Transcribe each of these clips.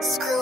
Screwaholic.com.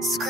Screw